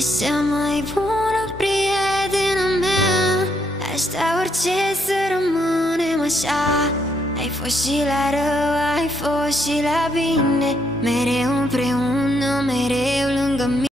Ești cea mai bună prietena mea. Asta orice să rămânem așa. Ai fost și la rău, ai fost și la bine. Mereu împreună, mereu lângă mine.